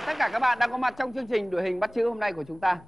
và tất cả các bạn đang có mặt trong chương trình đuổi hình bắt chữ hôm nay của chúng ta.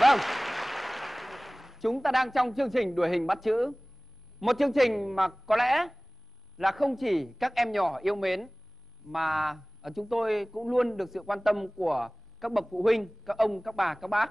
Vâng, chúng ta đang trong chương trình đuổi hình bắt chữ. Một chương trình mà có lẽ là không chỉ các em nhỏ yêu mến mà chúng tôi cũng luôn được sự quan tâm của các bậc phụ huynh, các ông, các bà, các bác.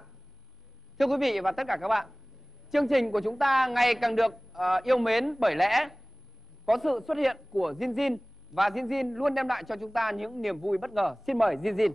Thưa quý vị và tất cả các bạn, chương trình của chúng ta ngày càng được uh, yêu mến bởi lẽ có sự xuất hiện của Jin Jin và Jin Jin luôn đem lại cho chúng ta những niềm vui bất ngờ. Xin mời Jin Jin.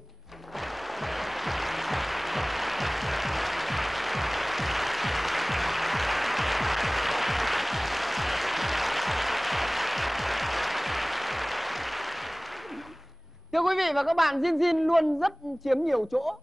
Thưa quý vị và các bạn, Jin Jin luôn rất chiếm nhiều chỗ.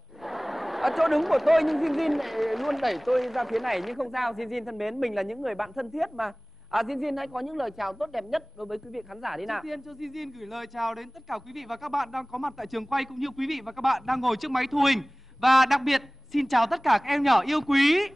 Ở chỗ đứng của tôi nhưng Jin Jin lại luôn đẩy tôi ra phía này nhưng không sao. Jin Jin thân mến, mình là những người bạn thân thiết mà. À, Jin Jin hãy có những lời chào tốt đẹp nhất đối với quý vị khán giả đi nào. Trước tiên cho Jin Jin gửi lời chào đến tất cả quý vị và các bạn đang có mặt tại trường quay cũng như quý vị và các bạn đang ngồi trước máy thu hình. Và đặc biệt xin chào tất cả các em nhỏ yêu quý.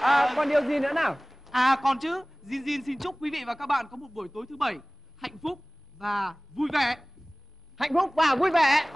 À, còn điều gì nữa nào? À còn chứ, Jin Jin xin chúc quý vị và các bạn có một buổi tối thứ bảy hạnh phúc và vui vẻ. Hạnh phúc và vui vẻ.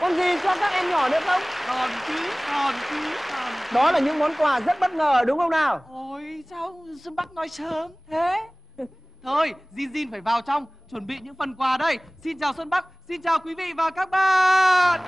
Còn gì cho các em nhỏ nữa không? Còn chứ, còn chứ, còn. Đó là những món quà rất bất ngờ đúng không nào? Ôi sao Xuân Bắc nói sớm thế? Thôi, Jin Jin phải vào trong chuẩn bị những phần quà đây. Xin chào Xuân Bắc, xin chào quý vị và các bạn.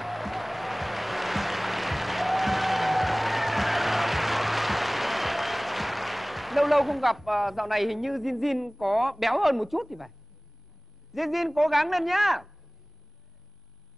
Lâu lâu không gặp uh, dạo này hình như Jin Jin có béo hơn một chút thì phải. Jin Jin cố gắng lên nhá.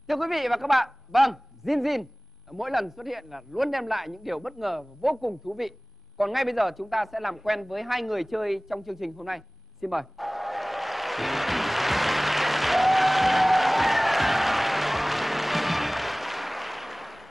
Thưa quý vị và các bạn, vâng, Jin Jin mỗi lần xuất hiện là luôn đem lại những điều bất ngờ và vô cùng thú vị. Còn ngay bây giờ chúng ta sẽ làm quen với hai người chơi trong chương trình hôm nay. Xin mời.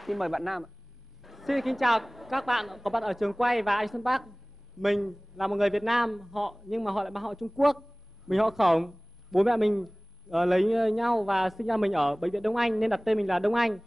Xin mời bạn Nam ạ. Xin kính chào các bạn có bạn ở trường quay và anh Xuân Bắc. Mình là một người Việt Nam, họ nhưng mà họ lại mang họ Trung Quốc. Mình họ Khổng. Bố mẹ mình uh, lấy ờ, nhau và sinh ra mình ở bệnh viện Đông Anh nên đặt tên mình là Đông Anh.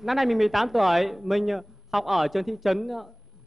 Năm nay mình 18 tuổi, mình ờ, học ở trường thị trấn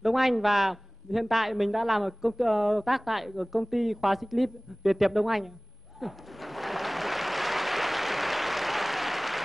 Đông Anh và hiện tại mình đã làm công uh, tác tại công ty khóa xích clip Việt Tiệp Đông Anh.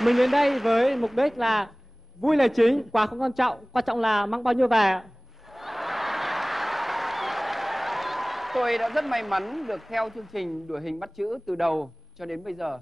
mình đến đây với mục đích là vui là chính, quà không quan trọng, quan trọng là mang bao nhiêu về. Tôi đã rất may mắn được theo chương trình đuổi hình bắt chữ từ đầu cho đến bây giờ.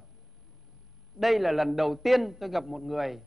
Đây là lần đầu tiên tôi gặp một người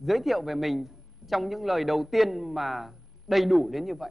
giới thiệu về mình trong những lời đầu tiên mà đầy đủ đến như vậy.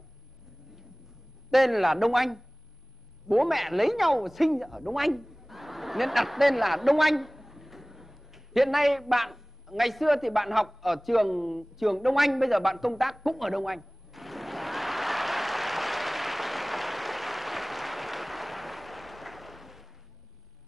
Tên là Đông Anh. Bố mẹ lấy nhau sinh ở Đông Anh. Nên đặt tên là Đông Anh. Hiện nay bạn ngày xưa thì bạn học ở trường trường Đông Anh, bây giờ bạn công tác cũng ở Đông Anh.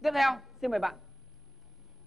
Tiếp theo, xin mời bạn.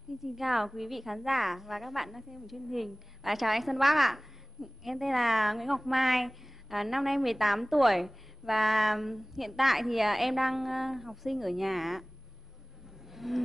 Xin xin chào quý vị khán giả và các bạn đang xem một chương trình. và chào anh Xuân Bắc ạ. Em tên là Nguyễn Ngọc Mai, à, năm nay 18 tuổi và hiện tại thì à, em đang à, học sinh ở nhà.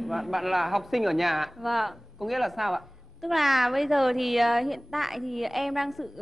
Bạn bạn là học sinh ở nhà. Vâng. Có nghĩa là sao ạ? Tức là bây giờ thì uh, hiện tại thì em đang sự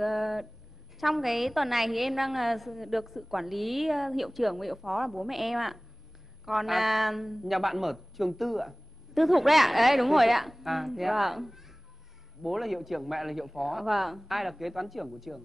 trong cái tuần này thì em đang được sự quản lý hiệu trưởng và hiệu phó là bố mẹ em ạ. Còn À, uh, Nhà bạn mở trường tư ạ? tư thục đấy ạ. Đấy đúng rồi đấy ạ. À, thế ạ? Vâng. Bố là hiệu trưởng, mẹ là hiệu phó. Vâng. Ai là kế toán trưởng của trường?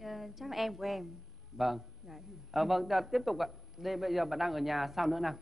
Ờ, chắc là em của em. Vâng. Đấy. À, vâng, à, tiếp tục ạ. Đây bây giờ bạn đang ở nhà sao nữa nào?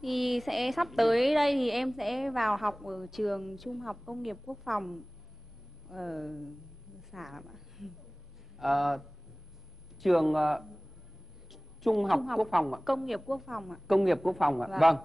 Thì sẽ sắp tới đây thì em sẽ vào học ở trường Trung học Công nghiệp Quốc phòng ở xã ạ. Ờ, trường ờ, Trung học Trung học Quốc phòng ạ. Công nghiệp Quốc phòng ạ. Công nghiệp Quốc phòng ạ. Vâng. Vâng.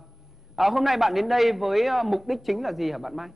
À, hôm nay bạn đến đây với ờ, mục đích chính là gì hả bạn Mai?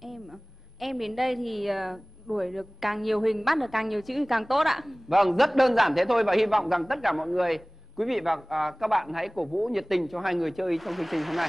Em ạ. Em đến đây thì ờ, đuổi được càng nhiều hình, bắt được càng nhiều chữ thì càng tốt ạ. Vâng, rất đơn giản thế thôi và hy vọng rằng tất cả mọi người, quý vị và à, các bạn hãy cổ vũ nhiệt tình cho hai người chơi trong chương trình hôm nay.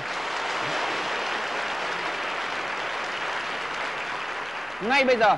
Ngay bây giờ,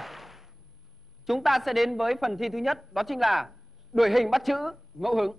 chúng ta sẽ đến với phần thi thứ nhất, đó chính là đuổi hình bắt chữ ngẫu hứng.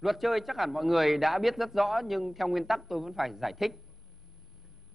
Luật chơi chắc hẳn mọi người đã biết rất rõ nhưng theo nguyên tắc tôi vẫn phải giải thích.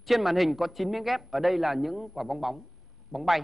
Trên màn hình có 9 miếng ghép, ở đây là những quả bóng bóng, bóng bay.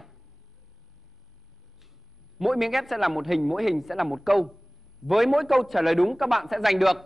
Mỗi miếng ghép sẽ là một hình, mỗi hình sẽ là một câu. Với mỗi câu trả lời đúng các bạn sẽ giành được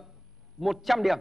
100 điểm.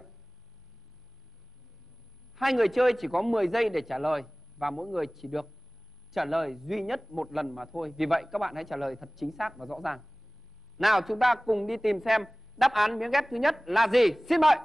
Hai người chơi chỉ có 10 giây để trả lời và mỗi người chỉ được trả lời duy nhất một lần mà thôi. Vì vậy các bạn hãy trả lời thật chính xác và rõ ràng. Nào chúng ta cùng đi tìm xem đáp án miếng ghép thứ nhất là gì. Xin mời.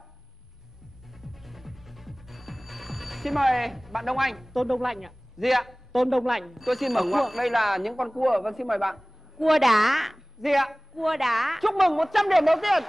Xin mời bạn Đông Anh. Tôm đông lạnh ạ. Gì ạ? Tôm đông lạnh. Tôi xin mở ngoặc đây là những con cua. Vâng xin mời bạn. Cua đá. Gì ạ? Cua đá. Chúc mừng 100 điểm đầu tiên.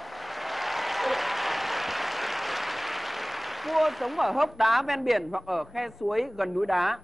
Cua sống ở hốc đá ven biển hoặc ở khe suối gần núi đá.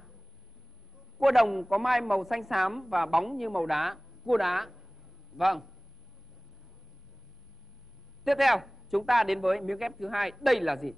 Cua đồng có mai màu xanh xám và bóng như màu đá. Cua đá. Vâng. Tiếp theo, chúng ta đến với miếng ghép thứ hai. Đây là gì?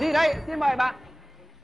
Gì đây? Xin mời bạn.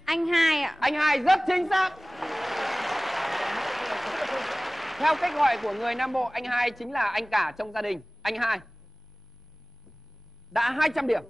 Anh hai ạ. Anh hai rất chính xác. Theo cách gọi của người Nam Bộ, anh hai chính là anh cả trong gia đình. Anh hai đã 200 điểm.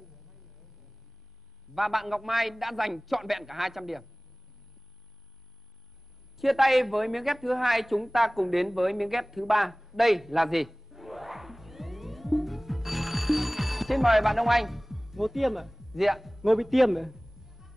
Và bạn Ngọc Mai đã giành trọn vẹn cả 200 điểm. Chia tay với miếng ghép thứ hai, chúng ta cùng đến với miếng ghép thứ ba. Đây là gì? Xin mời bạn Đông Anh. Ngô tiêm ạ. Gì ạ? Ngô bị tiêm ạ.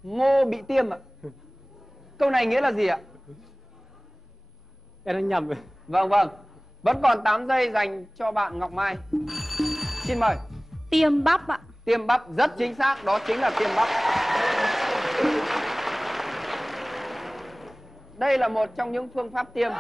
Ngô bị tiêm ạ. Câu này nghĩa là gì ạ? Em đang nhầm rồi. Vâng vâng. Vẫn còn 8 giây dành cho bạn Ngọc Mai. Xin mời. Tiêm bắp ạ. Tiêm bắp rất chính xác, đó chính là tiêm bắp. Đây là một trong những phương pháp tiêm.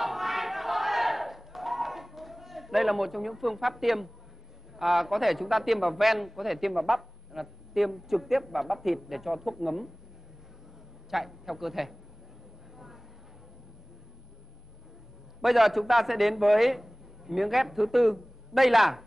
Đây là một trong những phương pháp tiêm. À, có thể chúng ta tiêm vào ven, có thể tiêm vào bắp, là tiêm trực tiếp vào bắp thịt để cho thuốc ngấm chạy theo cơ thể. Bây giờ chúng ta sẽ đến với miếng ghép thứ tư. Đây là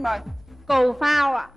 Xin mời. Cầu phao ạ.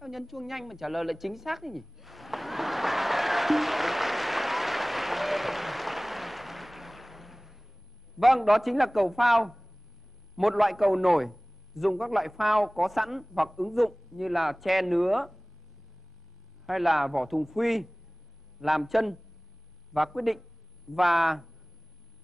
Sao nhân chuông nhanh mà trả lời lại chính xác thế nhỉ? Vâng, đó chính là cầu phao. Một loại cầu nổi dùng các loại phao có sẵn hoặc ứng dụng như là che nứa hay là vỏ thùng phi làm chân và quyết định và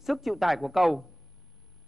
sức chịu tải của cầu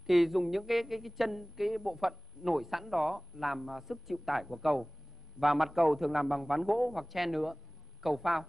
thì dùng những cái cái cái chân cái bộ phận nổi sẵn đó làm à, sức chịu tải của cầu. Và mặt cầu thường làm bằng ván gỗ hoặc che nứa. Cầu phao.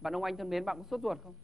Bạn ông anh thân mến bạn có sốt ruột không?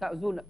Sợ run ạ.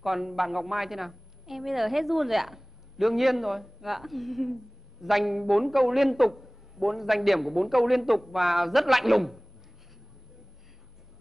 Còn bạn ngọc mai thế nào? Em bây giờ hết run rồi ạ. đương nhiên rồi. Vâng. dành bốn câu liên tục bốn dành điểm của bốn câu liên tục và rất lạnh lùng.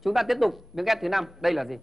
Chúng ta tiếp tục miếng ghép thứ năm. Đây là gì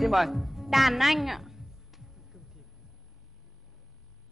xin mời. Đàn anh ạ.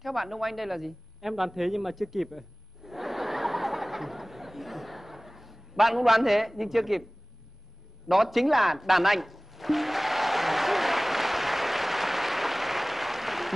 theo bạn đông anh đây là gì? Em đoán thế nhưng mà chưa kịp ạ. bạn cũng đoán thế nhưng chưa kịp. Đó chính là đàn anh.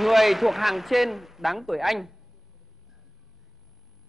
Người thuộc hàng trên đáng tuổi anh.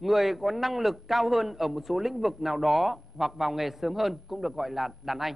Người có năng lực cao hơn ở một số lĩnh vực nào đó hoặc vào nghề sớm hơn cũng được gọi là đàn anh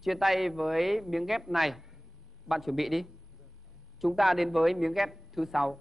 chia tay với miếng ghép này. Bạn chuẩn bị đi. Chúng ta đến với miếng ghép thứ sáu.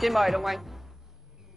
Xin mời đông anh.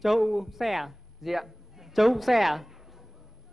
Châu xe à? gì ạ? Châu hút xe à?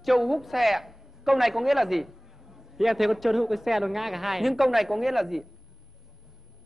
châu hút xe câu này có nghĩa là gì? Thì em thấy con trơn hút cái xe nó ngã cả hai. nhưng câu này có nghĩa là gì?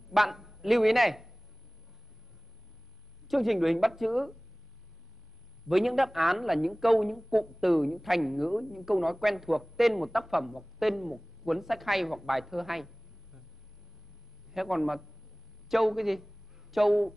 Bạn lưu ý này. Chương trình đuổi hình bắt chữ với những đáp án là những câu những cụm từ những thành ngữ những câu nói quen thuộc tên một tác phẩm hoặc tên một cuốn sách hay hoặc bài thơ hay. Thế còn mà châu cái gì? Châu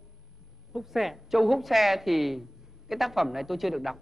Hút xe. châu hút xe thì cái tác phẩm này tôi chưa được đọc.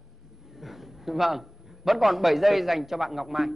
Vâng vẫn còn 7 giây dành cho bạn ngọc mai.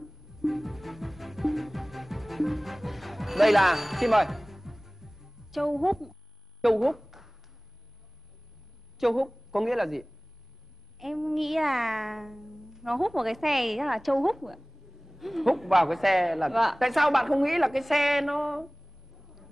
Đây là xin mời. Châu hút. châu hút châu hút có nghĩa là gì Em nghĩ là nó hút một cái xe thì chắc là châu hút ạ. hút vào cái xe là Vâng. tại sao bạn không nghĩ là cái xe nó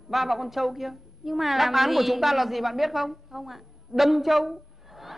va vào con trâu kia Nhưng mà đáp án gì... của chúng ta là gì bạn biết không Không ạ. đâm trâu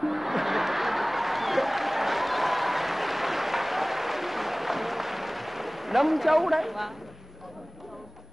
đâm châu đấy Vâng.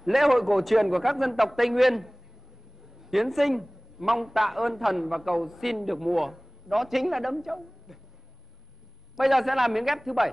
lễ hội cổ truyền của các dân tộc tây nguyên hiến sinh mong tạ ơn thần và cầu xin được mùa đó chính là đâm châu bây giờ sẽ là miếng ghép thứ bảy.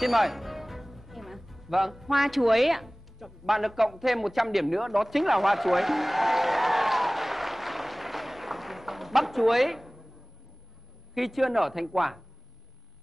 Xin mời. Vâng. Hoa chuối ạ. bạn được cộng thêm 100 điểm nữa đó chính là hoa chuối. Bắp chuối khi chưa nở thành quả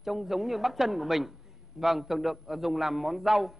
trông giống như bắp chân của mình. Vâng thường được ờ, dùng làm món rau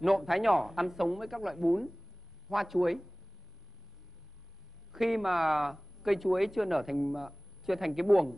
nộm thái nhỏ ăn sống với các loại bún hoa chuối. Khi mà cây chuối chưa nở thành chia chưa thành cái buồng.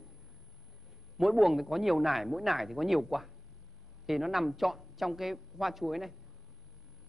Mỗi buồng thì có nhiều nải, mỗi nải thì có nhiều quả. Thì nó nằm trọn trong cái hoa chuối này.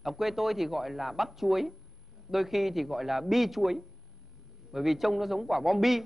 Ở quê tôi thì gọi là bắp chuối, đôi khi thì gọi là bi chuối. Bởi vì trông nó giống quả bom bi.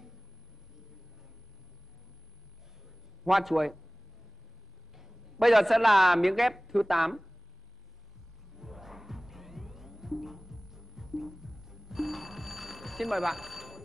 Hoa chuối. Bây giờ sẽ là miếng ghép thứ 8 xin mời bạn.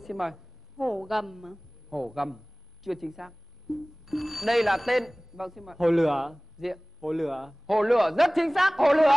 Xin mời. Hổ gầm hổ gầm chưa chính xác đây là tên vâng xin mời Hồ lửa, diện hồ lửa, Hồ lửa rất chính xác, hồ lửa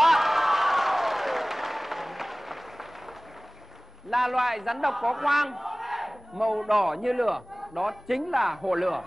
là loại rắn độc có quang màu đỏ như lửa, đó chính là hồ lửa.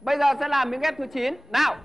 Bây giờ sẽ làm miếng ghép thứ 9. Nào.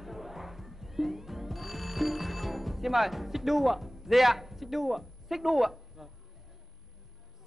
Xin mời. xích đu ạ, Gì ạ? xích đu ạ. Xích đu ạ.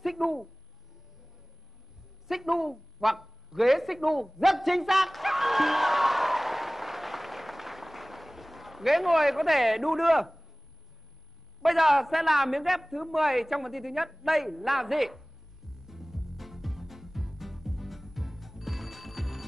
Xích đu. Xích đu hoặc ghế xích đu rất chính xác. Ghế ngồi có thể đu đưa. Bây giờ sẽ là miếng ghép thứ 10 trong phần thi thứ nhất. Đây là gì?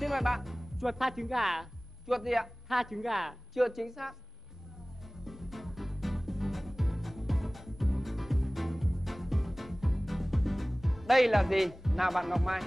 Xin mời bạn. Chuột tha trứng gà, Chuột gì ạ? tha trứng gà, Chưa chính xác. Đây là gì? Nào bạn Ngọc Mai.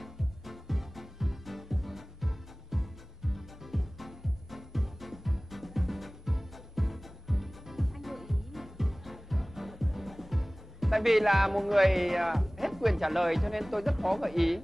Tại vì là một người à, hết quyền trả lời cho nên tôi rất khó gợi ý.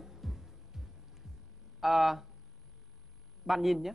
À, bạn nhìn nhé.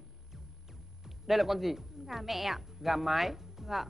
Đây là con gì? Gà mẹ ạ. Gà mái. Vâng.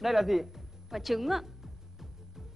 Đây là gì? Quả trứng ạ.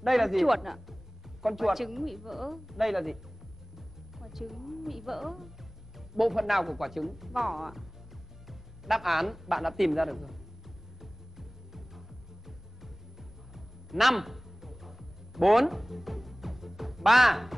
Đây là gì? Chuột ạ. Con Quả chuột. trứng bị vỡ. Đây là gì? Quả trứng bị vỡ. Bộ phận nào của quả trứng? Vỏ ạ. Đáp án bạn đã tìm ra được rồi. 5 4 3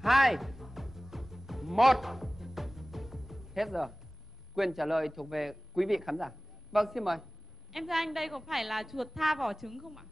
2 1 Hết giờ. Quyền trả lời thuộc về quý vị khán giả. Vâng, xin mời. Em thưa anh đây có phải là chuột tha vỏ trứng không ạ?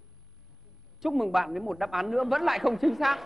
Chúc mừng bạn với một đáp án nữa vẫn lại không chính xác.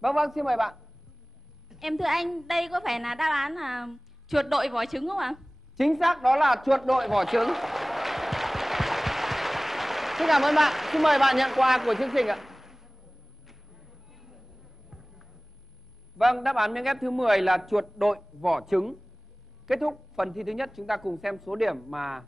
Vâng vâng, xin mời bạn. Em thưa anh, đây có phải là đáp án là chuột đội vỏ trứng không ạ? Chính xác đó là chuột đội vỏ trứng. Xin cảm ơn bạn. Xin mời bạn nhận quà của chương trình ạ. Vâng, đáp án miếng ghép thứ 10 là chuột đội vỏ trứng. Kết thúc phần thi thứ nhất, chúng ta cùng xem số điểm mà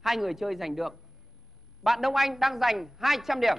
hai người chơi giành được. Bạn Đông Anh đang giành 200 điểm.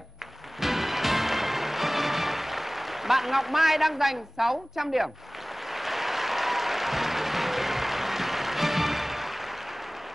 Bạn Ngọc Mai đang giành 600 điểm.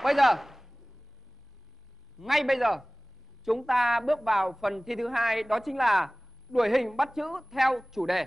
Bây giờ, ngay bây giờ, chúng ta bước vào phần thi thứ hai, đó chính là đuổi hình bắt chữ theo chủ đề.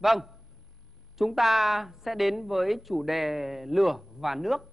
Vâng, chúng ta sẽ đến với chủ đề lửa và nước.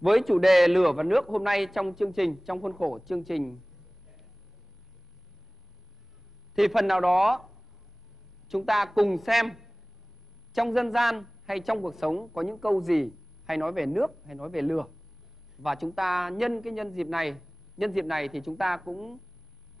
Với chủ đề lửa và nước hôm nay trong chương trình, trong khuôn khổ chương trình. Thì phần nào đó chúng ta cùng xem trong dân gian hay trong cuộc sống có những câu gì hay nói về nước hay nói về lửa. Và chúng ta nhân cái nhân dịp này nhân dịp này thì chúng ta cũng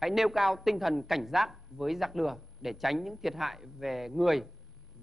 hãy nêu cao tinh thần cảnh giác với giặc lửa để tránh những thiệt hại về người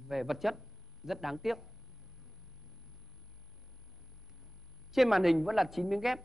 về vật chất rất đáng tiếc. Trên màn hình vẫn là 9 miếng ghép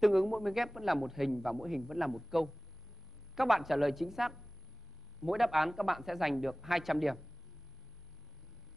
tương ứng mỗi miếng ghép vẫn là một hình và mỗi hình vẫn là một câu. Các bạn trả lời chính xác mỗi đáp án các bạn sẽ giành được 200 điểm.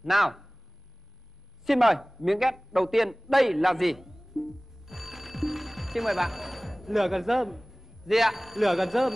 Nào Xin mời miếng ghép đầu tiên đây là gì? Xin mời bạn. lửa gần rơm. Gì ạ? Lửa gần rơm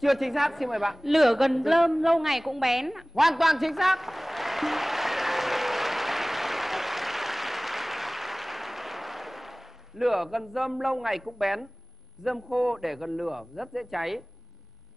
chưa chính xác xin mời bạn. Lửa gần rơm lâu ngày cũng bén hoàn toàn chính xác. Lửa gần rơm lâu ngày cũng bén. Rơm khô để gần lửa rất dễ cháy.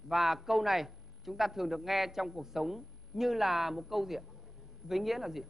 Và câu này chúng ta thường được nghe trong cuộc sống như là một câu gì ạ? Với nghĩa là gì?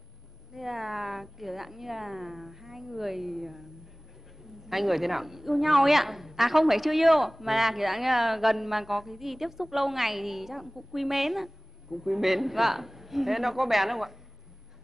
Đây là kiểu dạng như là hai người hai người thế nào yêu nhau ấy ạ. À không phải chưa yêu mà là kiểu dạng gần mà có cái gì tiếp xúc lâu ngày thì chắc cũng quý mến ạ. cũng quý mến Vâng. thế nó có bén không ạ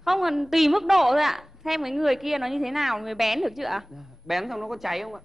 Không còn tùy mức độ thôi ạ. Xem cái người kia nó như thế nào mới bén được chứ ạ. bén xong nó có cháy không ạ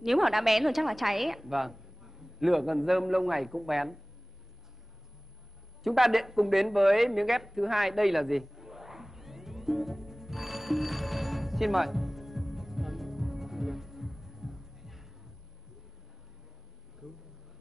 Nếu mà đã bén rồi chắc là cháy ạ. Vâng. Lửa gần rơm lâu ngày cũng bén. Chúng ta đến, cùng đến với miếng ghép thứ hai. Đây là gì? Xin mời.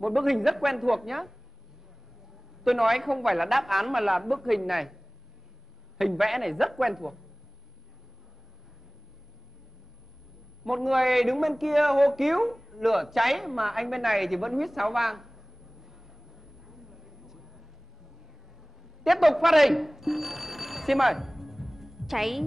Một bức hình rất quen thuộc nhé. Tôi nói không phải là đáp án mà là bức hình này. Hình vẽ này rất quen thuộc. Một người đứng bên kia hô cứu, lửa cháy mà anh bên này thì vẫn huýt sáo vang. Tiếp tục phát hình. Xin mời. Cháy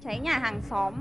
cháy nhà hàng xóm.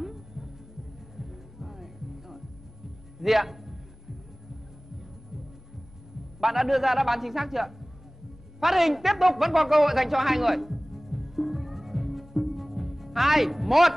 Gì ạ? Bạn đã đưa ra đáp án chính xác chưa? Phát hình tiếp tục vẫn còn cơ hội dành cho hai người. Hai, một.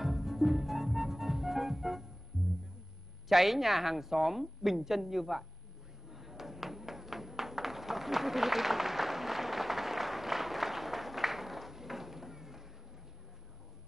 Cháy nhà hàng xóm bình chân như vậy.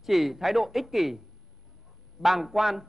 Chỉ thái độ ích kỷ, bàng quan,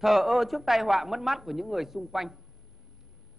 thờ ơ trước tai họa mất mát của những người xung quanh.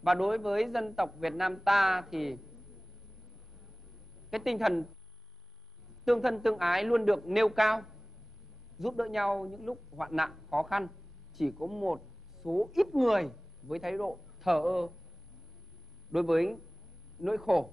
Và đối với dân tộc Việt Nam ta thì cái tinh thần tương thân tương ái luôn được nêu cao, giúp đỡ nhau những lúc hoạn nạn khó khăn. Chỉ có một số ít người với thái độ thờ ơ đối với nỗi khổ,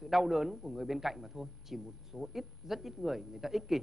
sự đau đớn của người bên cạnh mà thôi. Chỉ một số ít, rất ít người người ta ích kỷ.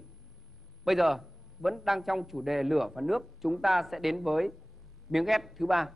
Bây giờ vẫn đang trong chủ đề lửa và nước, chúng ta sẽ đến với miếng ghép thứ ba.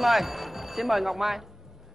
Xin mời, xin mời Ngọc Mai.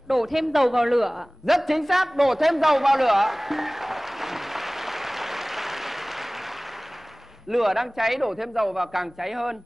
Đổ thêm dầu vào lửa. Rất chính xác, đổ thêm dầu vào lửa. Lửa đang cháy, đổ thêm dầu vào càng cháy hơn.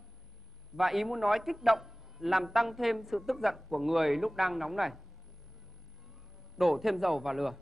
Và ý muốn nói kích động, làm tăng thêm sự tức giận của người lúc đang nóng này. Đổ thêm dầu vào lửa.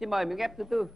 Xin mời miếng ghép thứ tư.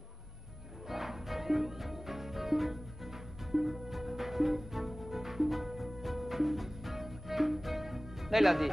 Đây là gì?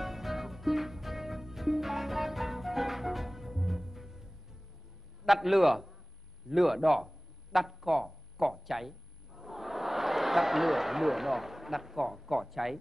Đặt lửa, lửa đỏ, đặt cỏ, cỏ cháy. Đặt lửa, lửa đỏ, đặt cỏ, cỏ cháy.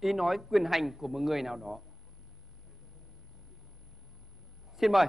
Ý nói quyền hành của một người nào đó. Xin mời,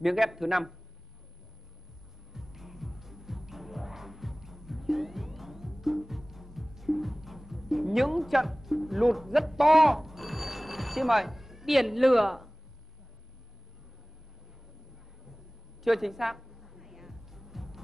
miếng ghép thứ năm. Những trận lụt rất to. Xin mời. Biển lửa. chưa chính xác.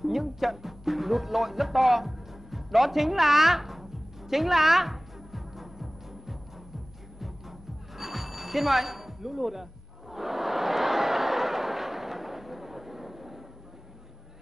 Những trận lụt lội rất to. Đó chính là chính là. Xin mời. Lũ lụt à?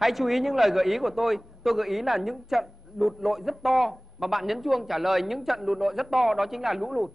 Hãy chú ý những lời gợi ý của tôi. Tôi gợi ý là những trận lụt lội rất to. Mà bạn nhấn chuông trả lời những trận lụt lội rất to đó chính là lũ lụt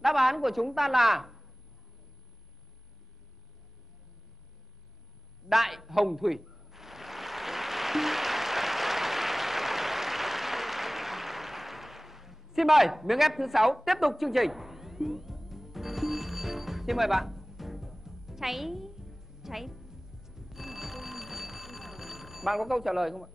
đáp án của chúng ta là đại hồng thủy Xin mời miếng ghép thứ sáu tiếp tục chương trình. Xin mời bạn. Cháy cháy Bạn có câu trả lời không ạ?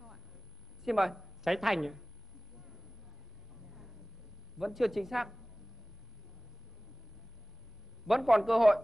Không ạ. Xin mời. cháy thành? Vẫn chưa chính xác. Vẫn còn cơ hội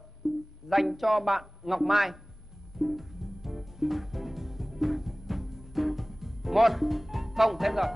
dành cho bạn Ngọc Mai. Một, không, hết rồi.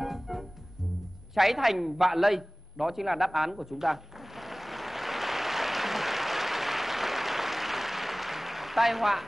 Cháy thành vạ lây, đó chính là đáp án của chúng ta. tai họa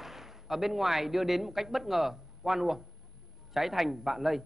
ở bên ngoài đưa đến một cách bất ngờ oan uổng cháy thành vạn lây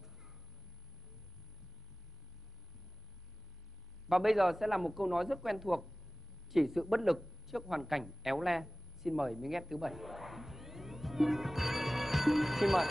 và bây giờ sẽ là một câu nói rất quen thuộc chỉ sự bất lực trước hoàn cảnh éo le xin mời miếng ghép thứ bảy. Xin mời.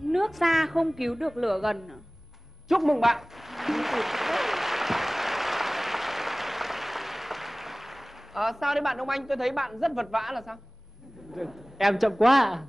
Nước xa không cứu được lửa gần. Chúc mừng bạn. À, sao đấy bạn ông anh? Tôi thấy bạn rất vật vã là sao? Em chậm quá.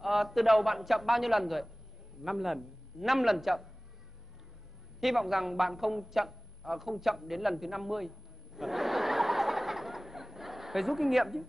À, từ đầu bạn chậm bao nhiêu lần rồi? Năm lần. 5 lần chậm. Hy vọng rằng bạn không chậm à, không chậm đến lần thứ 50 phải rút kinh nghiệm chứ.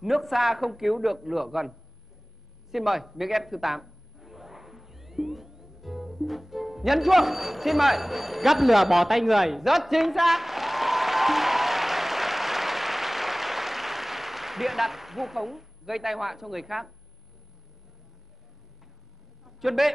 Nước xa không cứu được lửa gần. Xin mời miếng ghép thứ 8 nhấn chuông xin mời. Gắp lửa bỏ tay người. Rất chính xác. Bịa đặt vu khống gây tai họa cho người khác. Chuẩn bị.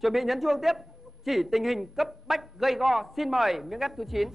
Chuẩn bị nhấn chuông tiếp chỉ tình hình cấp bách gây go, xin mời miếng ghép thứ 9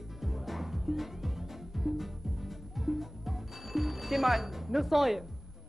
xin mời, nước sôi.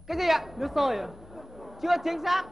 Cái gì ạ? Nước sôi à? chưa chính xác.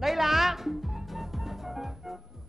Đây là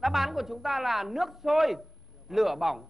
đáp án của chúng ta là nước sôi, lửa bỏng.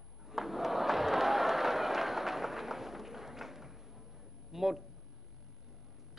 Một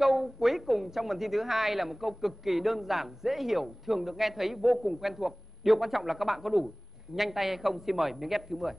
câu cuối cùng trong phần thi thứ hai là một câu cực kỳ đơn giản dễ hiểu thường được nghe thấy vô cùng quen thuộc. Điều quan trọng là các bạn có đủ nhanh tay hay không xin mời miếng ghép thứ 10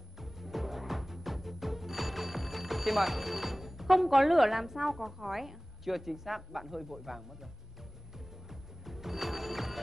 xin mời. Không có lửa làm sao có khói ạ. chưa chính xác bạn hơi vội vàng mất rồi.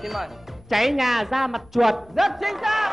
Xin mời. Cháy nhà ra mặt chuột. Rất chính xác.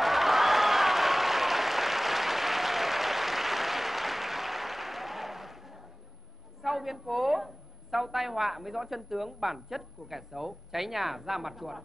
Sau biến cố sau tai họa mới rõ chân tướng, bản chất của kẻ xấu cháy nhà, ra mặt chuột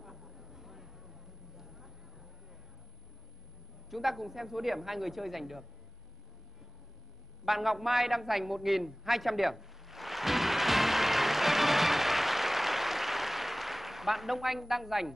chúng ta cùng xem số điểm hai người chơi giành được bạn Ngọc Mai đang giành 1.200 điểm Bạn Đông Anh đang giành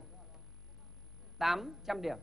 800 điểm.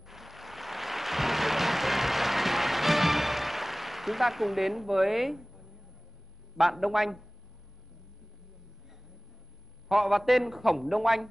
Chúng ta cùng đến với bạn Đông Anh. Họ và tên Khổng Đông Anh.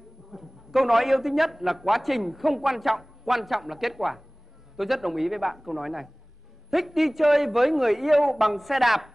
Câu nói yêu thích nhất là quá trình không quan trọng, quan trọng là kết quả. Tôi rất đồng ý với bạn câu nói này. Thích đi chơi với người yêu bằng xe đạp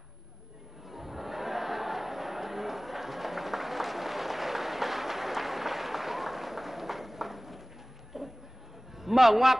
mở ngoặc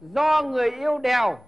do người yêu đèo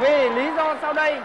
vì lý do sau đây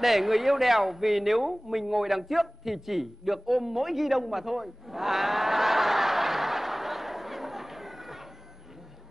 để người yêu đèo vì nếu mình ngồi đằng trước thì chỉ được ôm mỗi ghi đông mà thôi. À.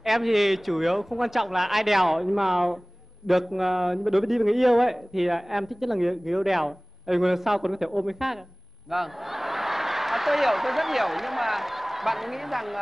em thì chủ yếu không quan trọng là ai đèo nhưng mà được ờ, nhưng mà đối với đi với người yêu ấy thì là em thích nhất là người, người yêu đèo. Vì người đằng sau còn có thể ôm người khác vâng. À, tôi hiểu tôi rất hiểu nhưng mà bạn có nghĩ rằng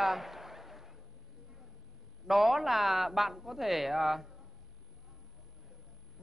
đó là bạn có thể à,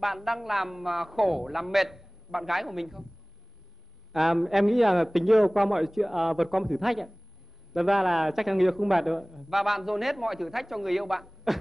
bạn đang làm à, khổ làm mệt bạn gái của mình không? À, em nghĩ là tình yêu qua mọi chuyện à, vượt qua mọi thử thách ạ. Thật ra là chắc chắn người yêu không mệt đâu và bạn dồn hết mọi thử thách cho người yêu bạn.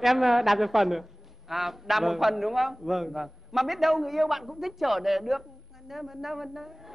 Em ờ, đạt được phần rồi à đạt một Vâng. phần đúng không? Vâng. mà biết đâu người yêu bạn cũng thích chở để được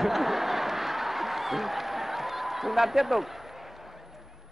chúng ta tiếp tục.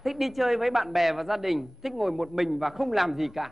Thích đi chơi với bạn bè và gia đình thích ngồi một mình và không làm gì cả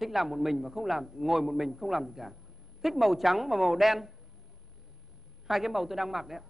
thích làm một mình và không làm ngồi một mình không làm gì cả thích màu trắng và màu đen hai cái màu tôi đang mặc đấy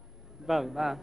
vâng Vâng.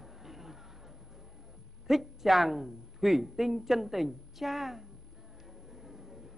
Thích chàng thủy tinh chân tình. Cha.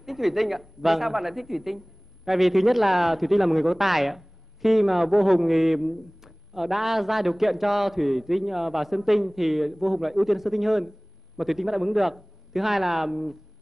Thích thủy tinh ạ. Vâng. sao bạn lại thích thủy tinh? tại vì thứ nhất là thủy tinh là một người có tài ạ khi mà vua hùng thì ờ, đã ra điều kiện cho thủy tinh ờ, và sơn tinh thì vua hùng lại ưu tiên sơn tinh hơn mà thủy tinh vẫn đáp ứng được thứ hai là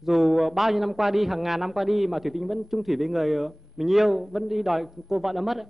dù bao nhiêu năm qua đi hàng ngàn năm qua đi mà thủy tinh vẫn chung thủy với người ờ, mình yêu vẫn đi đòi cô vợ đã mất.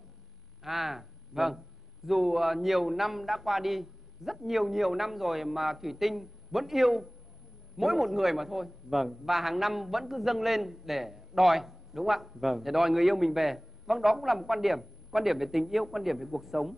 À, vâng. Dù ờ, nhiều năm đã qua đi, rất nhiều nhiều năm rồi mà thủy tinh vẫn yêu mỗi một người mà thôi. vâng Và hàng năm vẫn cứ dâng lên để đòi, đúng không ạ? vâng Để đòi người yêu mình về. Vâng, đó cũng là một quan điểm. Quan điểm về tình yêu, quan điểm về cuộc sống.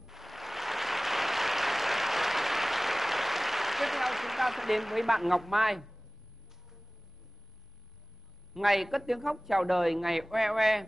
tiếp theo chúng ta sẽ đến với bạn Ngọc Mai. Ngày cất tiếng khóc chào đời ngày oe oe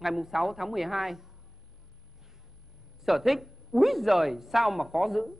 ngày mùng 6 tháng 12. Sở thích úi giời sao mà khó giữ.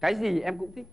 Cái gì em cũng thích.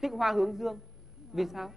Thích hoa hướng dương. Vì sao?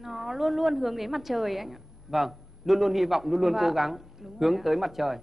nó luôn luôn hướng đến mặt trời anh ạ Vâng, luôn luôn hy vọng, luôn luôn Vâng, cố gắng đúng hướng ạ. tới mặt trời.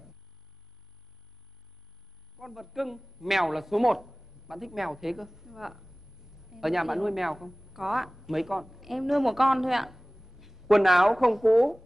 Con vật cưng, mèo là số 1. Bạn thích mèo thế cơ? vâng Ở nhà bạn nuôi mèo không? Có ạ Mấy con? em nuôi một con thôi ạ Quần áo không cũ,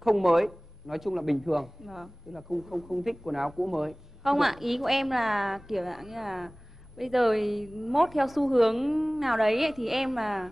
không mới, nói chung là bình thường, vâng tức là không không không thích quần áo cũ mới. không ạ ý của em là kiểu dạng như là bây giờ mốt theo xu hướng nào đấy ấy, thì em là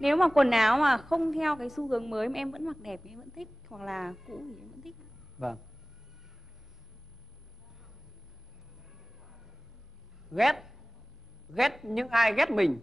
nếu mà quần áo mà không theo cái xu hướng mới mà em vẫn mặc đẹp thì em vẫn thích hoặc là cũ thì em vẫn thích Vâng. Ghét, ghét những ai ghét mình.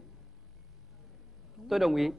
Tôi đồng ý.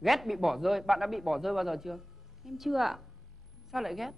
Ghét bị bỏ rơi, bạn đã bị bỏ rơi bao giờ chưa? em chưa ạ Sao lại ghét?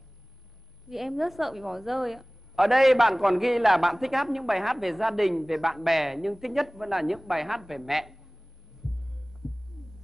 vì em rất sợ bị bỏ rơi ạ Ở đây bạn còn ghi là bạn thích hát những bài hát về gia đình, về bạn bè nhưng thích nhất vẫn là những bài hát về mẹ.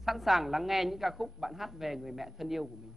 Sẵn sàng lắng nghe những ca khúc bạn hát về người mẹ thân yêu của mình.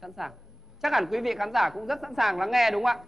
Sẵn sàng. Chắc hẳn quý vị khán giả cũng rất sẵn sàng lắng nghe đúng không ạ?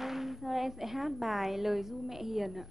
Em sau đây em sẽ hát bài lời du mẹ hiền ạ.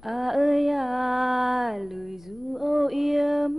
À ơi à, lời du âu yếm,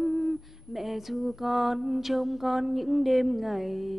mẹ ru con trông con những đêm ngày.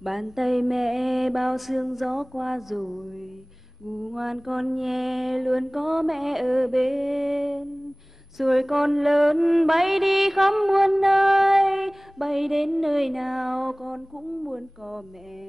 Bàn tay mẹ bao sương gió qua rồi, ngủ ngoan con nhé, luôn có mẹ ở bên. Rồi con lớn bay đi khắp muôn nơi, bay đến nơi nào con cũng muốn có mẹ.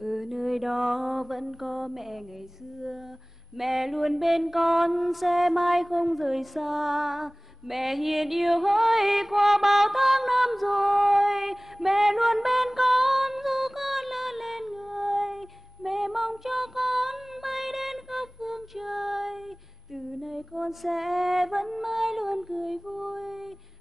Ở nơi đó vẫn có mẹ ngày xưa. Mẹ luôn bên con, sẽ mãi không rời xa. Mẹ hiền yêu hỡi qua bao tháng năm rồi, Mẹ luôn bên con, dù con lớn lên người. Mẹ mong cho con bay đến khắp phương trời. Từ nay con sẽ vẫn mãi luôn cười vui.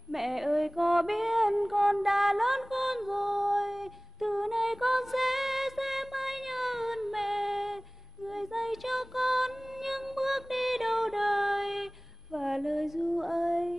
Mẹ ơi, có biết con đã lớn con rồi. Từ nay con sẽ sẽ mãi nhớ ơn mẹ, Người dạy cho con những bước đi đầu đời, Và lời ru ấy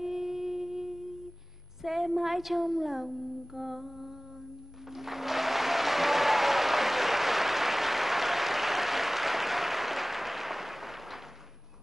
sẽ mãi trong lòng con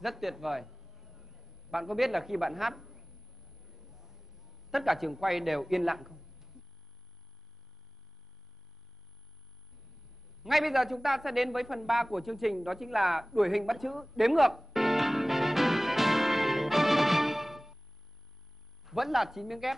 Rất tuyệt vời. Bạn có biết là khi bạn hát, tất cả trường quay đều yên lặng không? Ngay bây giờ chúng ta sẽ đến với phần 3 của chương trình đó chính là đuổi hình bắt chữ đếm ngược. Vẫn là 9 miếng ghép.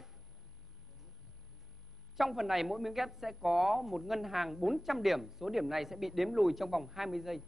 Trong phần này mỗi miếng ghép sẽ có một ngân hàng 400 điểm, số điểm này sẽ bị đếm lùi trong vòng 20 giây.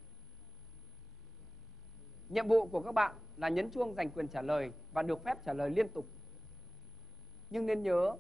Nhiệm vụ của các bạn là nhấn chuông giành quyền trả lời và được phép trả lời liên tục. Nhưng nên nhớ,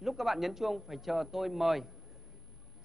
lúc các bạn nhấn chuông phải chờ tôi mời.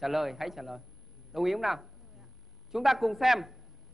Trả lời, hãy trả lời. Đồng ý không nào? Chúng ta cùng xem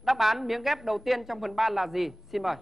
đáp án miếng ghép đầu tiên trong phần 3 là gì? Xin mời.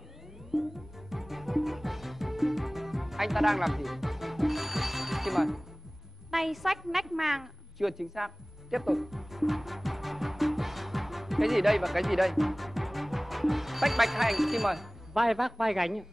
Anh ta đang làm gì? Xin mời. Tay sách nách mang Chưa chính xác. Tiếp tục. Cái gì đây và cái gì đây? Tách bạch hành, xin mời. vai vác vai gánh.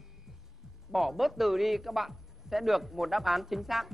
Bỏ bớt từ đi các bạn sẽ được một đáp án chính xác.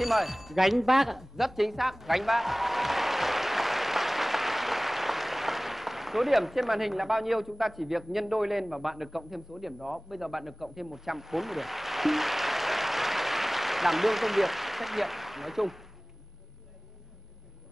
Xin mời. gánh vác ạ. Rất chính xác, gánh vác. Số điểm trên màn hình là bao nhiêu? Chúng ta chỉ việc nhân đôi lên và bạn được cộng thêm số điểm đó. Bây giờ bạn được cộng thêm 140 điểm. Đảm đương công việc, trách nhiệm nói chung.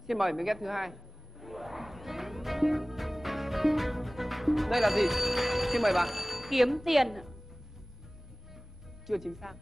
Xin mời miếng ghép thứ hai. Đây là gì? Xin mời bạn. kiếm tiền ạ. Chưa chính xác.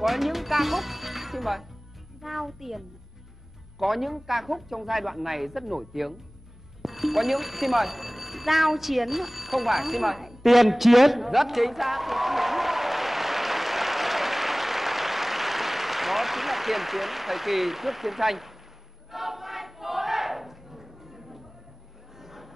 Có những ca khúc, xin mời. giao tiền Có những ca khúc trong giai đoạn này rất nổi tiếng. Có những, xin mời. giao chiến. Không phải, xin mời. tiền chiến Rất chính xác. Đó chính là tiền chiến thời kỳ trước chiến tranh.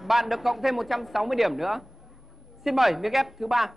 Bạn được cộng thêm 160 điểm nữa. Xin mời miếng ghép thứ ba.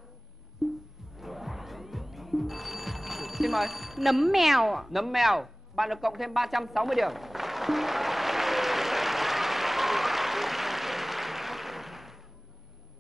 Xin mời. Nấm mèo ạ. Nấm mèo, bạn được cộng thêm 360 điểm.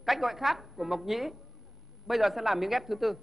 Cách gọi khác của Mộc Nhĩ. Bây giờ sẽ làm miếng ghép thứ tư.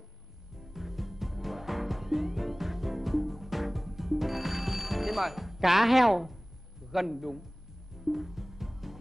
Xin mời. cá heo Gần đúng.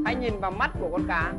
Hãy nhìn vào mắt của con cá.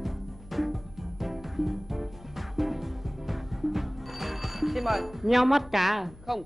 Xin mời. nheo mắt cá Không.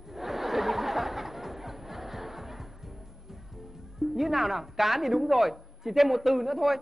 Như nào nào? Cá thì đúng rồi. Chỉ thêm một từ nữa thôi.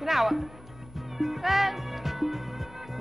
Thế nào ạ? Thế.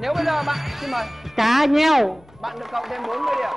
Nếu bây giờ bạn xin mời, cá nheo bạn được cộng thêm 40 điểm.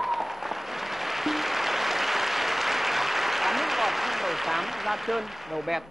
Cá nước ngọt đầu xám, da trơn, đầu bẹt,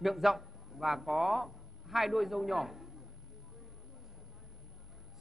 miệng rộng và có hai đuôi râu nhỏ.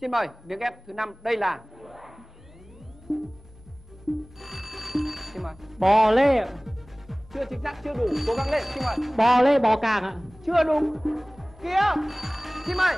Xin mời, miếng ghép thứ năm đây là Xin mời. bò lê Chưa chính xác, chưa đủ, cố gắng lên, xin mời. bò lê bò càng ạ Chưa đúng. Kia. Xin mời.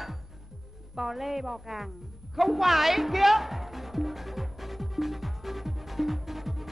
Bò lê, bò càng. Không phải, kia.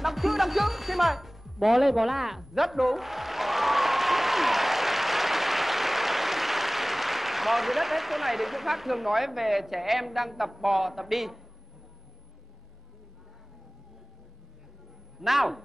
Đọc chữ, đọc chữ, xin mời. bò lê bò la Rất đúng. Bò dưới đất hết chỗ này đến chỗ khác thường nói về trẻ em đang tập bò, tập đi. Nào.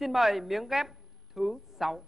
Xin mời miếng ghép thứ sáu.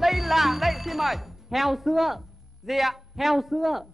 Đây là, đây xin mời. heo sữa Gì ạ? heo sữa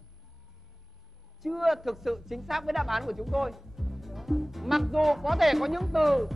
chưa thực sự chính xác với đáp án của chúng tôi. Mặc dù có thể có những từ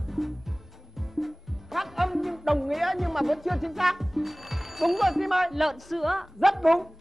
phát âm nhưng đồng nghĩa nhưng mà vẫn chưa chính xác. Đúng rồi Sim ơi, Lợn sữa. rất đúng.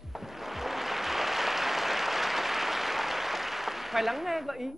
Phải lắng nghe gợi ý.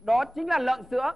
Đó chính là lợn sữa.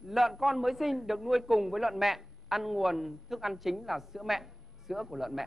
Lợn con mới sinh được nuôi cùng với lợn mẹ, ăn nguồn thức ăn chính là sữa mẹ, sữa của lợn mẹ.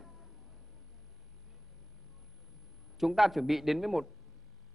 Chúng ta chuẩn bị đến với một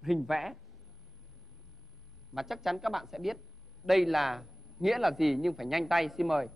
hình vẽ mà chắc chắn các bạn sẽ biết đây là nghĩa là gì nhưng phải nhanh tay. Xin mời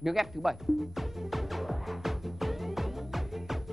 miếng ghép thứ bảy.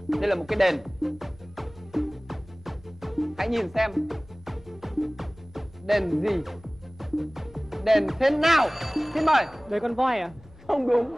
Đây là một cái đền. Hãy nhìn xem đền gì, đền thế nào. Xin mời. đây con voi à Không đúng.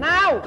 Nào.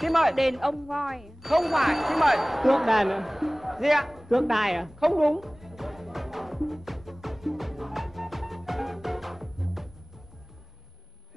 Xin mời. Đền ông voi. Không phải. Xin mời. tượng đàn ạ Gì ạ? tượng đài à Không đúng.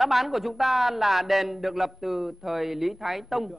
Đáp án của chúng ta là đền được lập từ thời Lý Thái Tông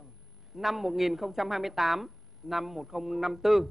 năm 1028, năm 1054.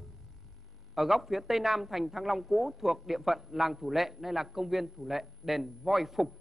Ở góc phía tây nam thành Thăng Long cũ thuộc địa phận làng Thủ Lệ, nay là công viên Thủ Lệ, đền Voi Phục.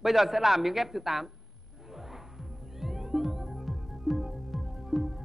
Bây giờ sẽ làm miếng ghép thứ 8.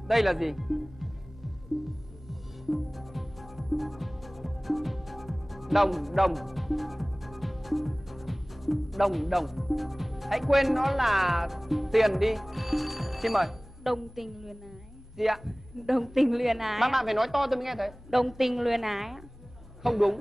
Đây là gì? Đồng, đồng Đồng, đồng Hãy quên nó là tiền đi Xin mời Đồng tình luyến ái. Gì ạ? Đồng tình luyến ái. Mà bạn phải nói to tôi mới nghe thấy Đồng tình luyến ái. Không đúng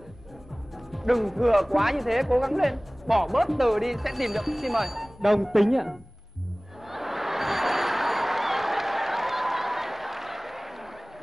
Đừng thừa quá như thế, cố gắng lên Bỏ bớt từ đi, sẽ tìm được Xin mời đồng tính ạ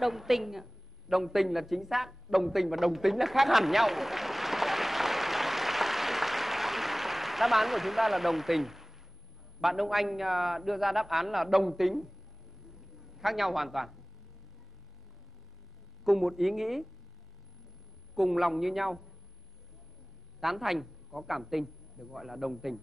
Đồng tình ạ. Đồng tình là chính xác, Đồng tình và đồng tính là khác hẳn nhau. Đáp án của chúng ta là đồng tình. Bạn Đông Anh à, đưa ra đáp án là đồng tính, Khác nhau hoàn toàn. Cùng một ý nghĩ, Cùng lòng như nhau, Tán thành, có cảm tình, Được gọi là đồng tình.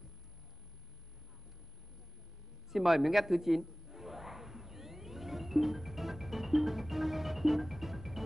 Xin mời miếng ghép thứ 9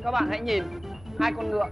các bạn hãy nhìn hai con ngựa.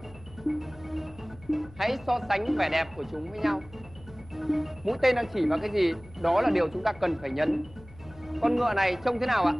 Hãy so sánh vẻ đẹp của chúng với nhau. Mũi tên đang chỉ vào cái gì Đó là điều chúng ta cần phải nhấn. Con ngựa này trông thế nào ạ?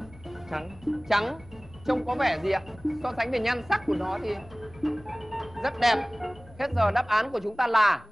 trắng. Trắng. Trông có vẻ gì ạ? So sánh về nhan sắc của nó thì Rất đẹp. Hết giờ đáp án của chúng ta là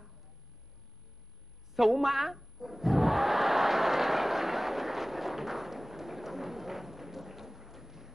Xấu mã.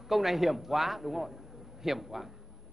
Câu này hiểm quá đúng không? Hiểm quá,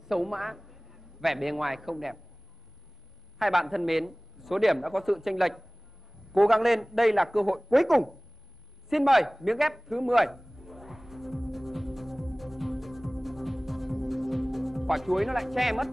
xấu mã, vẻ bề ngoài không đẹp. Hai bạn thân mến, số điểm đã có sự chênh lệch. Cố gắng lên, đây là cơ hội cuối cùng. Xin mời miếng ghép thứ 10 quả chuối nó lại che mất.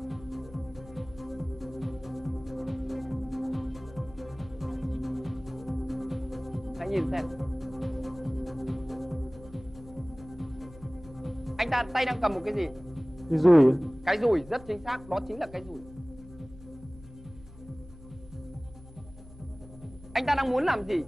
Hãy nhìn xem. Anh ta tay đang cầm một cái gì? Cái rùi. Cái rùi, rất chính xác. Đó chính là cái rùi. Anh ta đang muốn làm gì?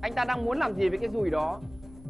Anh ta đang muốn làm gì với cái rùi đó?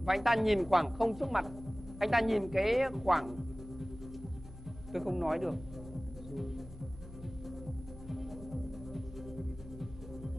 Và anh ta nhìn khoảng không trước mặt. Anh ta nhìn cái khoảng tôi không nói được.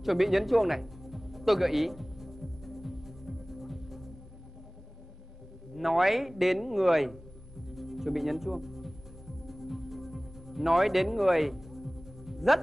Chuẩn bị nhấn chuông này. Tôi gợi ý. Nói đến người. Chuẩn bị nhấn chuông. Nói đến người rất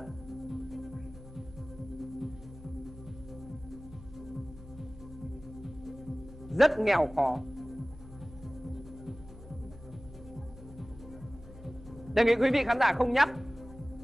rất nghèo khó. Đề nghị quý vị khán giả không nhắc.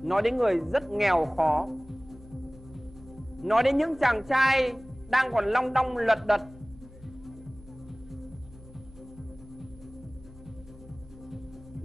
Nói đến người rất nghèo khó. Nói đến những chàng trai đang còn long đong lật đật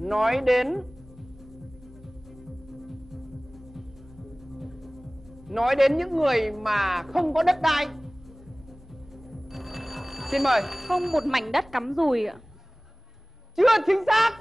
nói đến nói đến những người mà không có đất đai. Xin mời. Không một mảnh đất cắm rùi ạ. chưa chính xác.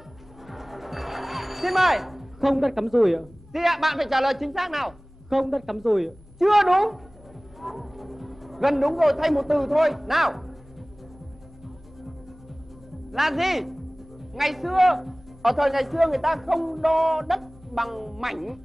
Xin mời. Không đất cắm rùi ạ. gì ạ bạn phải trả lời chính xác nào? Không đất cắm rùi ạ. chưa đúng. Gần đúng rồi thay một từ thôi. Nào. Là gì? Ngày xưa ở thời ngày xưa người ta không đo đất bằng mảnh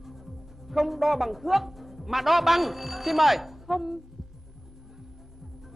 không đo bằng thước mà đo bằng. Xin mời. Không.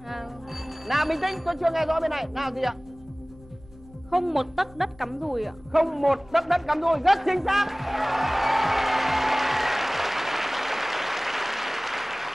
À, nào bình tĩnh tôi chưa nghe rõ bên này. Nào gì ạ? Không một tấc đất cắm rùi ạ. không một tấc đất cắm rùi rất chính xác.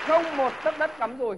Không một tấc đất cắm rùi.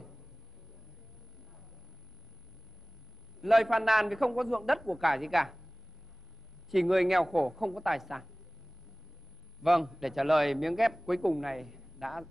Lời phàn nàn vì không có ruộng đất của cải gì cả chỉ người nghèo khổ không có tài sản vâng để trả lời miếng ghép cuối cùng này đã,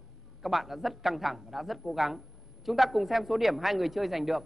các bạn đã rất căng thẳng và đã rất cố gắng chúng ta cùng xem số điểm hai người chơi giành được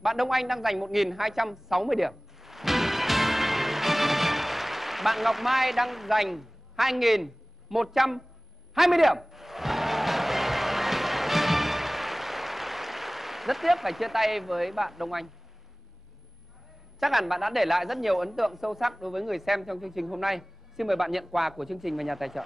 bạn Đông Anh đang giành 1.260 điểm bạn Ngọc Mai đang giành 2.120 điểm. Rất tiếc phải chia tay với bạn Đông Anh. Chắc hẳn bạn đã để lại rất nhiều ấn tượng sâu sắc đối với người xem trong chương trình hôm nay. Xin mời bạn nhận quà của chương trình và nhà tài trợ.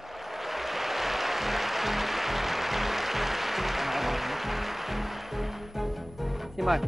Xin mời.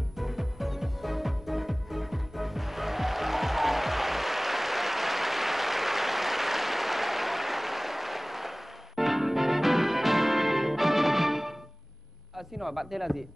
À, xin hỏi bạn tên là gì?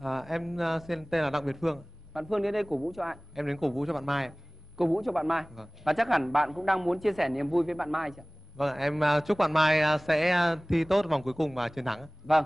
À, em à, xin tên là Đặng Việt Phương. Bạn Phương đến đây cổ vũ cho ai? Em đến cổ vũ cho bạn Mai. Cổ vũ cho bạn Mai. Vâng. Và chắc hẳn bạn cũng đang muốn chia sẻ niềm vui với bạn Mai chứ? Vâng, em à, chúc bạn Mai à, sẽ à, thi tốt vòng cuối cùng và chiến thắng. Vâng.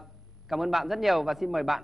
Cảm ơn bạn rất nhiều và xin mời bạn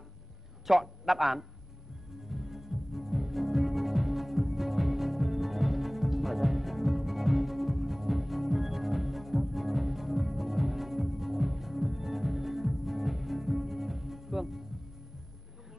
chọn đáp án. Phương.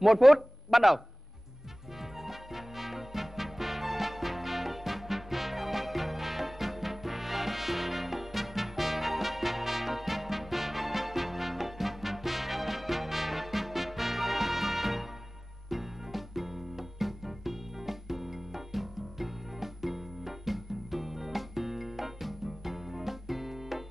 Một phút, bắt đầu.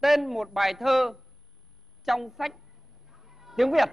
Tên một bài thơ trong sách tiếng Việt.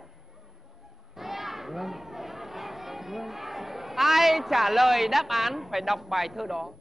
Ai trả lời đáp án phải đọc bài thơ đó.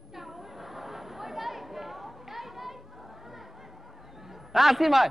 À, xin mời.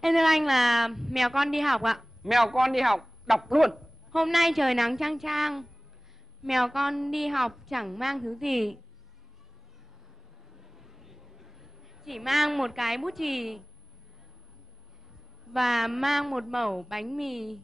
Em thưa anh là mèo con đi học ạ. Mèo con đi học, đọc luôn. Hôm nay trời nắng chang chang. Mèo con đi học chẳng mang thứ gì. Chỉ mang một cái bút chì và mang một mẩu bánh mì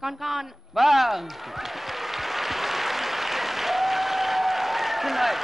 con con. Vâng. Xin mời.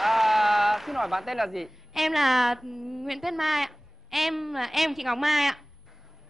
À, xin hỏi bạn tên là gì? Em là Nguyễn Tuyết Mai ạ. Em là em chị Ngọc Mai ạ.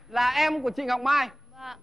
Là em của chị Ngọc Mai. Vâng.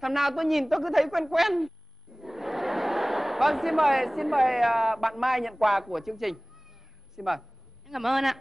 Thằng nào tôi nhìn tôi cứ thấy quen quen. Vâng, xin mời xin mời à, bạn Mai nhận quà của chương trình. Xin mời. Em cảm ơn ạ.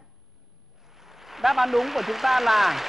Đáp án đúng của chúng ta là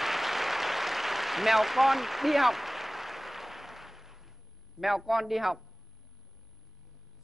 mèo con đi học. Mèo con đi học.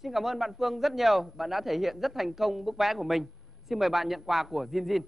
Xin cảm ơn bạn Phương rất nhiều. Bạn đã thể hiện rất thành công bức vẽ của mình. Xin mời bạn nhận quà của Jin Jin.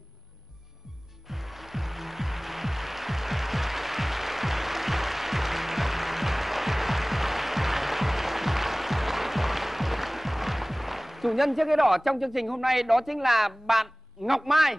Chủ nhân chiếc ghế đỏ trong chương trình hôm nay đó chính là bạn Ngọc Mai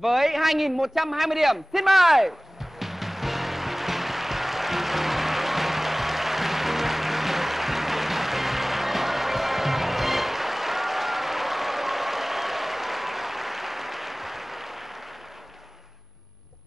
với 2.120 điểm. Xin mời!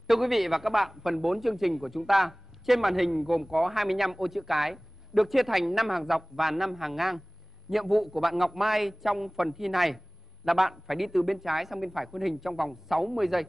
Thưa quý vị và các bạn, phần 4 chương trình của chúng ta trên màn hình gồm có 25 ô chữ cái được chia thành 5 hàng dọc và 5 hàng ngang. Nhiệm vụ của bạn Ngọc Mai trong phần thi này là bạn phải đi từ bên trái sang bên phải khuôn hình trong vòng 60 giây.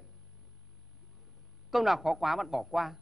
Câu nào khó quá bạn bỏ qua.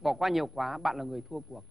Bỏ qua nhiều quá bạn là người thua cuộc.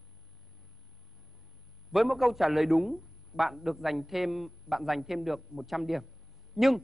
Với một câu trả lời đúng, bạn được dành thêm bạn dành thêm được 100 điểm. Nhưng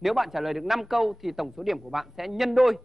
nếu bạn trả lời được 5 câu thì tổng số điểm của bạn sẽ nhân đôi.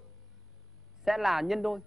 Sẽ là nhân đôi.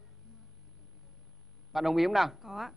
Bạn đồng ý không nào? Có ạ.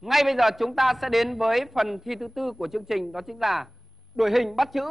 Ngay bây giờ chúng ta sẽ đến với phần thi thứ tư của chương trình đó chính là đuổi hình bắt chữ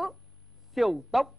siêu tốc.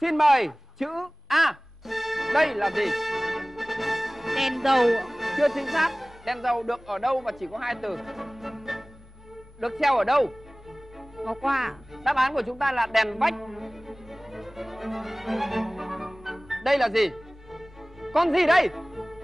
Xin mời chữ A. Đây là gì? Đèn dầu. Chưa chính xác. Đèn dầu được ở đâu và chỉ có hai từ. Được treo ở đâu? Qua ạ. Đáp án của chúng ta là đèn vách. Đây là gì? Con gì đây?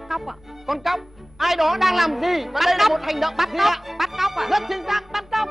Cóc ạ. Con cóc. Ai đó đang làm gì? Và đây là một hành động Bắt gì cóc, ạ? bắt cóc ạ. Rất chính xác, bắt cóc.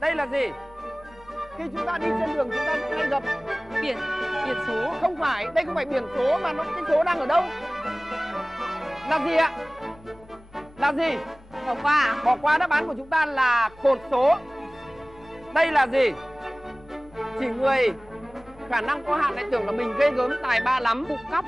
Đây là gì? Khi chúng ta đi trên đường chúng ta hay gặp Biển, biển số. không phải, đây không phải biển số mà nó cái số đang ở đâu? Là gì ạ? Là gì? Có qua. Bỏ qua đáp án của chúng ta là cột số. Đây là gì? Chỉ người khả năng có hạn lại tưởng là mình ghê gớm tài ba lắm. Bụng cóc.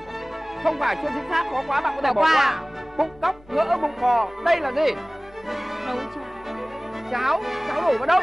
Không phải chưa chính xác khó quá bạn có thể Bỏ qua. qua. Bụng cóc, ngỡ bụng bò. Đây là gì? Nấu cháo. Cháo, cháo đổ vào đâu?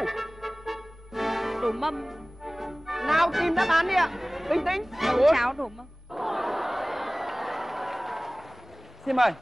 Đổ mâm. Nào tìm đáp án đi ạ. Bình tĩnh. Nấu Ủa, cháo đổ mâm. Xin mời.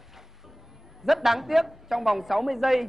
Rất đáng tiếc trong vòng 60 giây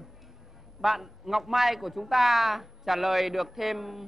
bạn Ngọc Mai của chúng ta trả lời được thêm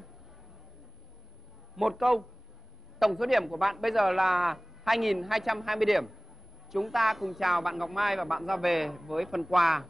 một câu. Tổng số điểm của bạn bây giờ là 2.220 điểm. Chúng ta cùng chào bạn Ngọc Mai và bạn ra về với phần quà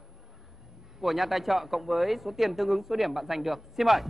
của nhà tài trợ cộng với số tiền tương ứng số điểm bạn giành được. Xin mời.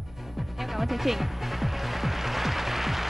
Em cảm ơn chương trình.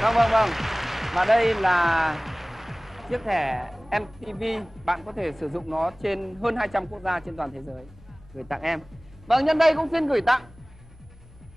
Vâng vâng vâng. Và đây là chiếc thẻ MTV bạn có thể sử dụng nó trên hơn 200 quốc gia trên toàn thế giới gửi tặng em. Vâng nhân đây cũng xin gửi tặng.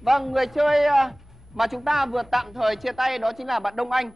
Vâng người chơi ờ, mà chúng ta vừa tạm thời chia tay đó chính là bạn Đông Anh.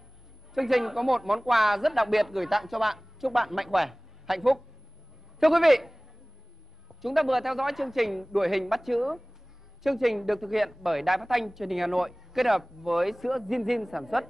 Chương trình có một món quà rất đặc biệt gửi tặng cho bạn. Chúc bạn mạnh khỏe, hạnh phúc. Thưa quý vị, chúng ta vừa theo dõi chương trình đuổi hình bắt chữ. Chương trình được thực hiện bởi Đài Phát thanh Truyền hình Hà Nội kết hợp với sữa Zin Zin sản xuất.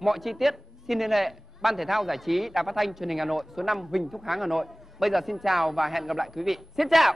Mọi chi tiết xin liên hệ Ban Thể thao Giải trí Đài Phát thanh Truyền hình Hà Nội số 5 Huỳnh Thúc Kháng Hà Nội. Bây giờ xin chào và hẹn gặp lại quý vị. Xin chào.